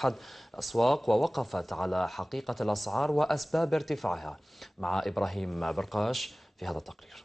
أحد الأسواق ووقفت على حقيقة الأسعار وأسباب ارتفاعها. مع إبراهيم برقاش في هذا التقرير.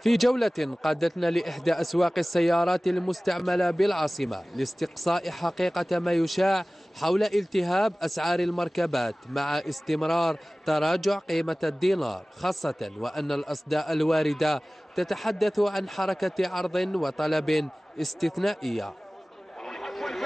في جولة قادتنا لإحدى أسواق السيارات المستعملة بالعاصمة لاستقصاء حقيقة ما يشاع حول التهاب أسعار المركبات مع استمرار تراجع قيمة الدينار خاصة وأن الأصداء الواردة تتحدث عن حركة عرض وطلب استثنائية.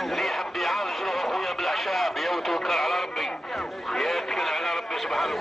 اللي يحب يعالج أخويا بالأعشاب يا وتوكل على ربي. يتكل على ربي سبحانه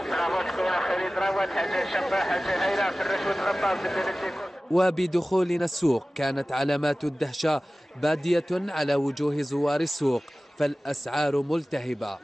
وبدخولنا السوق كانت علامات الدهشة بادية على وجوه زوار السوق فالأسعار ملتهبة.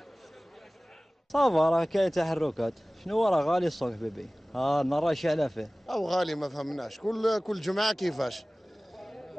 صافا راه كاين تحركات. شنو راه غالي السوق بيبي؟ ها المره شعله فيه أو غالي ما فهمناش. كل كل جمعة كيفاش؟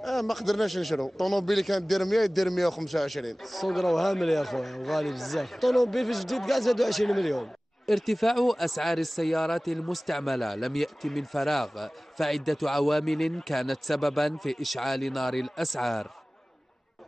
آه ما قدرناش نشرو. طوموبيل كانت دير 100 دير 125 السوق راه هامل يا خويا وغالي بزاف. طوموبيل في الجديد كاع زادوا 20 مليون. ارتفاع أسعار السيارات المستعملة لم يأتي من فراغ فعدة عوامل كانت سببا في إشعال نار الأسعار.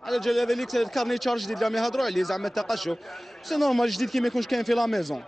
على جال هذا اللي ال cahier de charge جديد راهم يهضروا عليه زعما التقشف. c'est normal جديد كي ما يكونش كاين في la maison.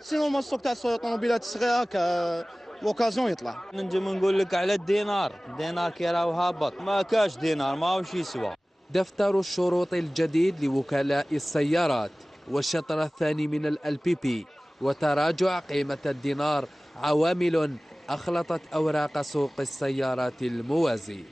c'est normal السوق تاع الطوموبيلات الصغيرة هكا. l'occasion يطلع. نجم نقول لك على الدينار. الدينار كي راهو هابط. ما كاش دينار ما هوش يسوى دفتر الشروط الجديد لوكلاء السيارات والشطر الثاني من ال بي بي وتراجع قيمة الدينار عوامل أخلطت أوراق سوق السيارات الموازي.